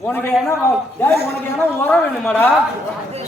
உனக்கு டேய் உனக்கு என்ன உரம் வேணுமாடா?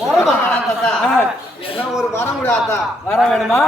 வரமா தாத்தா ஆ, என்ன ஒரு வர முடியாதா வர வேணுமா?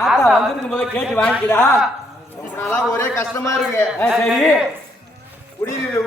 ஆத்தா வந்திருக்கும் போது கேட்டு வாங்கிக்கிறா. ரொம்ப நாளா ஒரே கஷ்டமா இருக்கு. சரி.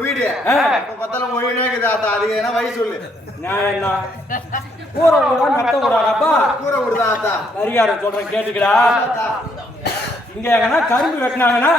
வீடு. இப்ப பார்த்தாலும் ஒழுங்கா இருக்குது அதுக்கு என்ன வழி சொல்லு? நான் என்ன? கூரை விடா மெத்த விடாடாப்பா கூரை விடுதா தாத்தா பரிகாரம் சொல்றேன் கேட்டுக்கடா. இங்க எங்கன்னா கரும்பு வெட்டினாங்கன்னா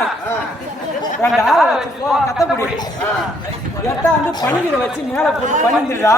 ரெண்டு ஆளை வச்சு போ கத்தப்படி. எட்டா வந்து பனிகிற வச்சு மேல போட்டு பணிந்துடா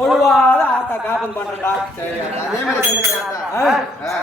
ஒழுவாத ஆத்தா காப்பம் பண்றா சரி அதே மாதிரி செஞ்சு தாத்தா ஆ? ஆ.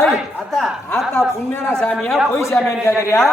ஏய், அத்தா ஆத்தா புண்ணியான சாமியா பொய் சாமியான்னு கேக்குறியா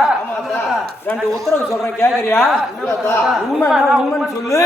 ரெண்டு உத்தரவு சொல்றேன் கேக்குறியா தாத்தா உண்மைன்னா சொல்லு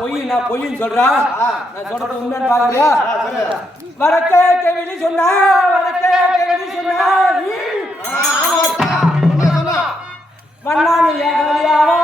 பொய் நான் பொய்ன்னு சொல்றா நான் சொல்றது உண்மைன்னு பாக்குறியா. வடக்கே கேள்வி சொன்னா வடக்கே வண்ணானு ஏகலியாவா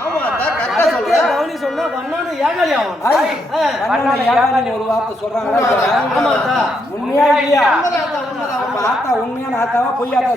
ஆமா அத்தா கரெக்டா சொல்ற கவனி சொன்னா வண்ணானு ஏகாலி ஆகும் வண்ணானு ஏகலின்னு ஒரு வார்த்தை சொல்றாங்களா ஆமா அத்தா. உண்மையா இல்லையா. ஆத்தா உண்மையான ஆத்தாவா சொல்றாங்க.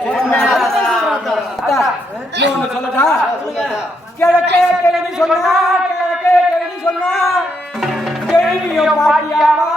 சொல்லட்டா. கிழக்கே கிழவி சொன்னா கிழக்கே கிழவி சொன்னா கேள்வியோ பாட்டியாவா?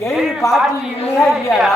கேள்வி பாட்டி இல்லையா